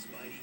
Spidey.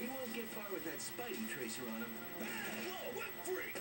You won't get far with that Spidey tracer on him. Whoa, I'm free!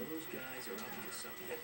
Those guys are up to something.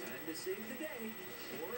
Time to save the day, or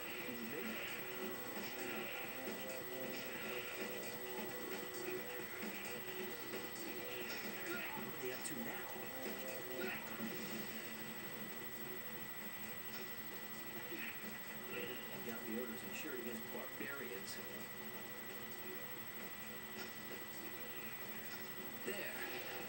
There.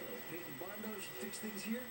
Little Peyton Bondo should fix things here.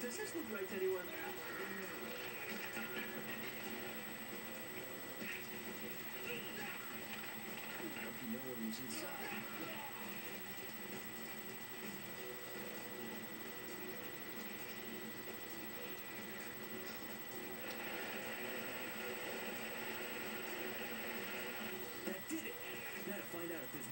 Does this look right to anyone? No one was inside.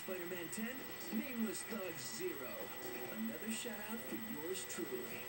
Spider-Man 10, Nameless Thug Zero. Another shout out for yours truly.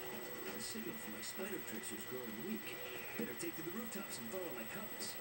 The signal for my spider tracer's growing weak. Better take to the rooftops and follow my compass.